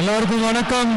எல்லாருக்கும் வணக்கம்.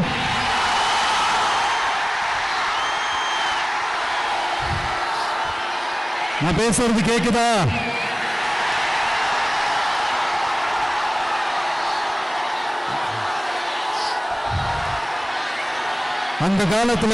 நான் பேசுறது கேக்குதா? அந்த காலத்துல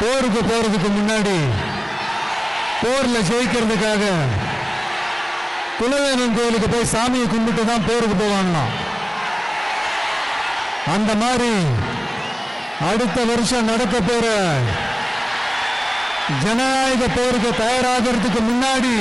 போருக்கு போறதுக்கு முன்னாடி போர்ல ஜெயிக்கிறதுக்காக குலவேணன் கோயிலுக்கு போய் சாமியை கும்பிட்டு தான் போருக்கு போவாங்களாம். அந்த மாதிரி அடுத்த வருஷம் நடக்க போற ஜனநாயக போருக்கு தயாராகிறதுக்கு முன்னாடி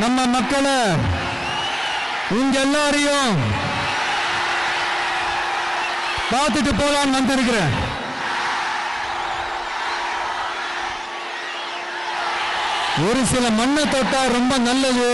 நம்ம மக்களை இங்க எல்லாரையும் பார்த்துட்டு போலான்னு வந்திருக்கிறேன். ஒரு சில மண்ணை தொட்டா ரொம்ப நல்லது.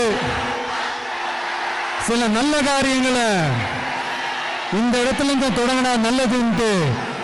சில நல்ல காரியங்களை இந்த இடத்துல இருந்து தொடங்கினா நல்லதுன்ட்டு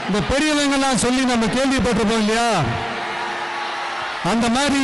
இந்த பெரியவங்கெல்லாம் சொல்லி நம்ம கேள்விப்பட்டிருப்போம் இல்லையா? அந்த மாதிரி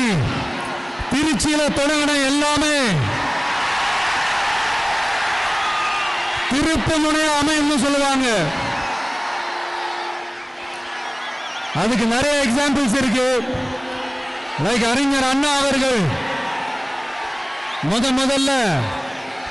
திருச்சியில தொடங்கின எல்லாமே திருப்பு முனைய அமையும்னு சொல்லுவாங்க. அதுக்கு நிறைய எக்ஸாம்பிள்ஸ் இருக்கு. லைக் அறிஞர் அண்ணா அவர்கள் முத முதல்ல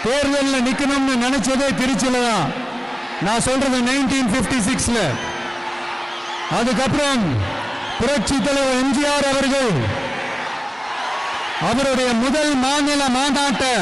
தேர்தலில் நிற்கணும்னு நினைச்சதே திருச்சியில தான். நான் சொல்றது நைன்டீன் பிப்டி சிக்ஸ்ல அதுக்கப்புறம் புரட்சி தலைவர் எம்ஜிஆர் அவர்கள் அவருடைய முதல் மாநில மாநாட்டை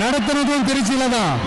நடத்தினதும் திருச்சியில தான்.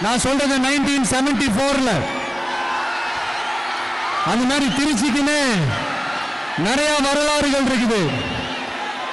நான் சொல்றது நைன்டீன் செவன்டி போர்ல அந்த மாதிரி திருச்சிக்குன்னு நிறைய வரலாறுகள் இருக்குது.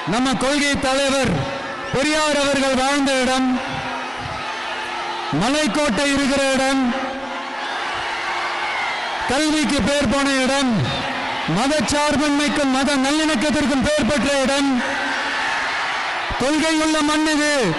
நம்ம கொள்கை தலைவர் பெரியார் அவர்கள் வாழ்ந்த இடம் மலைக்கோட்டை இருக்கிற இடம். கல்விக்கு பேர் போன இடம். மதச்சார்பின்மைக்கும் மத நல்லிணக்கத்திற்கும் பெயர் பெற்ற இடம். கொள்கை உள்ள மண் இது.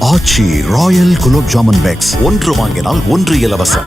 Aachi royal gulab jamun packs. ஒன்று வாங்கினால் ஒன்று இலவசம்.